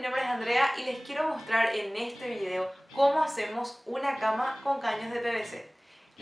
mi nombre es Andrea y les quiero mostrar en este video cómo hacemos una cama con caños de PVC.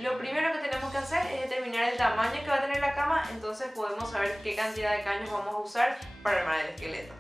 Lo primero que tenemos que hacer es determinar el tamaño que va a tener la cama, entonces podemos saber qué cantidad de caños vamos a usar para armar el esqueleto.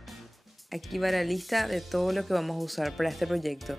Aquí va la lista de todo lo que vamos a usar para este proyecto.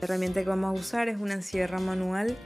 La herramienta que vamos a usar es una sierra manual.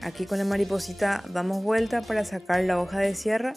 Aquí con la mariposita damos vuelta para sacar la hoja de sierra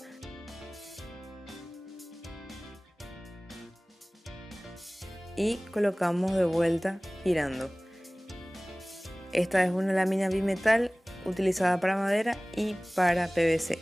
y colocamos de vuelta girando. Esta es una lámina bimetal utilizada para madera y para PVC.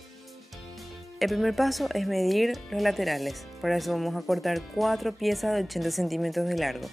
El primer paso es medir los laterales. Para eso vamos a cortar cuatro piezas de 80 centímetros de largo.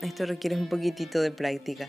Esto requiere un poquitito de práctica.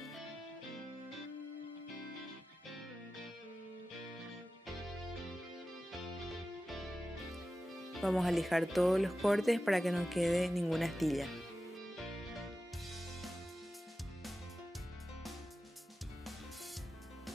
Vamos a lijar todos los cortes para que no quede ninguna astilla.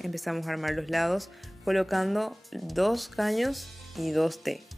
Empezamos a armar los lados colocando dos caños y dos T.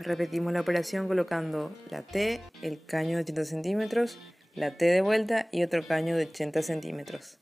Repetimos la operación colocando la T, el caño de 80 centímetros, la T de vuelta y otro caño de 80 centímetros.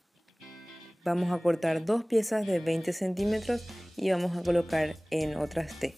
Vamos a cortar dos piezas de 20 centímetros y vamos a colocar en otras T.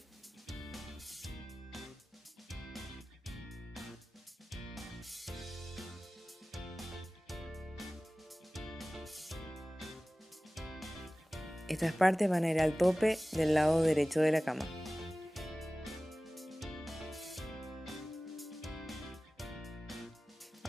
Estas partes van a ir al tope del lado derecho de la cama.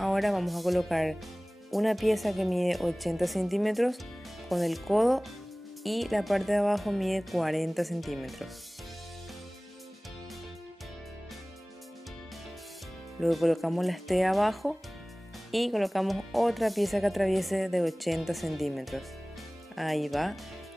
Ahora vamos a colocar una pieza que mide 80 centímetros con el codo y la parte de abajo mide 40 centímetros. Luego colocamos la T abajo y colocamos otra pieza que atraviese de 80 centímetros. Ahí va.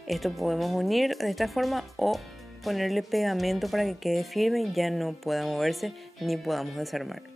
Esto podemos unir de esta forma o ponerle pegamento para que quede firme y ya no pueda moverse ni podamos desarmar.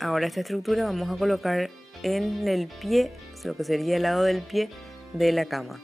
Ahora esta estructura vamos a colocar en el pie, lo que sería el lado del pie de la cama.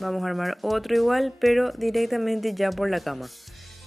Vamos a armar otro igual, pero directamente ya por la cama.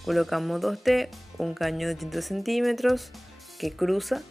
Colocamos 2T, un caño de 80 centímetros que cruza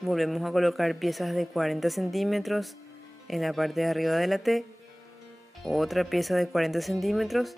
volvemos a colocar piezas de 40 centímetros en la parte de arriba de la T. Otra pieza de 40 centímetros.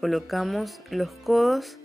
Colocamos los codos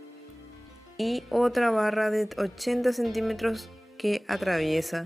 y otra barra de 80 centímetros que atraviesa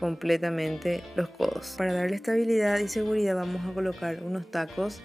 completamente los codos. Para darle estabilidad y seguridad vamos a colocar unos tacos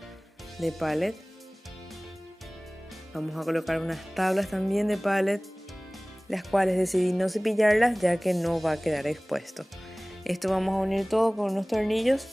de pallet. Vamos a colocar unas tablas también de pallet las cuales decidí no cepillarlas ya que no va a quedar expuesto. Esto vamos a unir todo con unos tornillos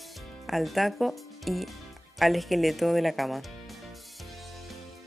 al taco y al esqueleto de la cama.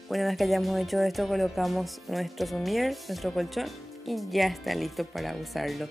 Una vez que hayamos hecho esto colocamos nuestro somier, nuestro colchón y ya está listo para usarlo.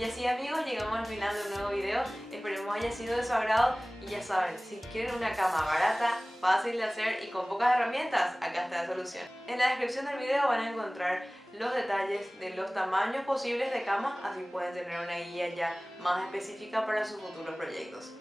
Y así amigos, llegamos al final de un nuevo video. Esperemos haya sido de su agrado. Y ya saben, si quieren una cama barata, fácil de hacer y con pocas herramientas, acá está la solución. En la descripción del video van a encontrar los detalles de los tamaños posibles de camas, así pueden tener una guía ya más específica para sus futuros proyectos.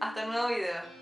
Hasta el nuevo video.